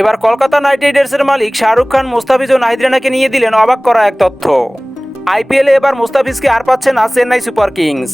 এবার কলকাতা নাইট রাইডার্সের মালিক শাহরুখ খান, মোস্তাফিজ ও নাহিদ রানাকে নিয়ে দিলেন অবাক করা এক তথ্য। আইপিএলে এবার মোস্তাফিজকে আর পাচ্ছে না চেন্নাই সুপার কিংস।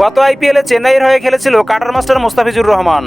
গত আইপিএলে চেন্নাইয়ের হয়ে খেলেছিল কাটার মাস্টার মোস্তাফিজুর রহমান।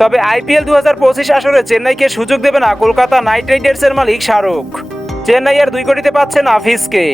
তবে আইপিএল দু হাজার পঁচিশ আসরে চেন্নাইকে সুযোগ দেবে না কলকাতা নাইট রাইডার্সের মালিক শাহরুখ। চেন্নাই আর দুই কোটিতে পাচ্ছে না ফিসকে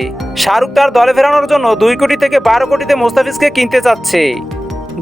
শাহরুখ তার দলে ফেরানোর জন্য দুই কোটি থেকে বারো কোটিতে মোস্তাফিজকে কিনতে চাচ্ছে।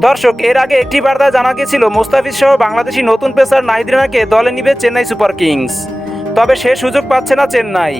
দর্শক, এর আগে একটি বার্তা জানা গেছিল মোস্তাফিজ সহ বাংলাদেশি নতুন পেসার নাহিদ রানাকে দলে নিবে চেন্নাই সুপার কিংস। তবে সে সুযোগ পাচ্ছে না চেন্নাই।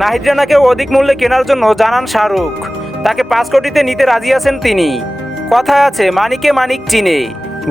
নাহিদ রানাকেও অধিক মূল্যে কেনার জন্য জানান শাহরুখ। তাকে পাঁচ কোটিতে নিতে রাজি আছেন তিনি। কথায় আছে, মানিকে মানিক চিনে।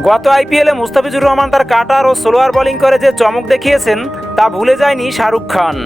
গত আইপিএলে মুস্তাফিজুর রহমান তার কাটার ও স্লোয়ার বোলিং করে যে চমক দেখিয়েছেন, তা ভুলে যায়নি শাহরুখ খান।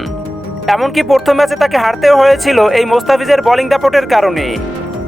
এমনকি প্রথম ম্যাচে তাকে হারতেও হয়েছিল এই মোস্তাফিজের বোলিং দাপটের কারণে।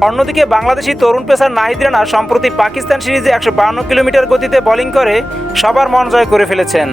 অন্যদিকে বাংলাদেশি তরুণ পেসার নাহিদ রানা সম্প্রতি পাকিস্তান সিরিজে একশো বান্ন কিলোমিটার গতিতে বোলিং করে সবার মন জয় করে ফেলেছেন।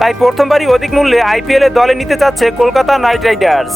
তাই প্রথমবারই অধিক মূল্যে আইপিএলে দলে নিতে চাচ্ছে কলকাতা নাইট রাইডার্স।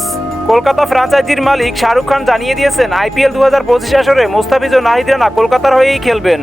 কলকাতা ফ্রাঞ্চাইজির মালিক শাহরুখ খান জানিয়ে দিয়েছেন, আইপিএল দু হাজার পঁচিশ আসরে মোস্তাফিজ ও নাহিদ রানা কলকাতার হয়েই খেলবেন।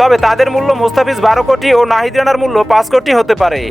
তবে তাদের মূল্য মোস্তাফিজ বারো কোটি ও নাহিদ রানার মূল্য পাঁচ কোটি হতে পারে।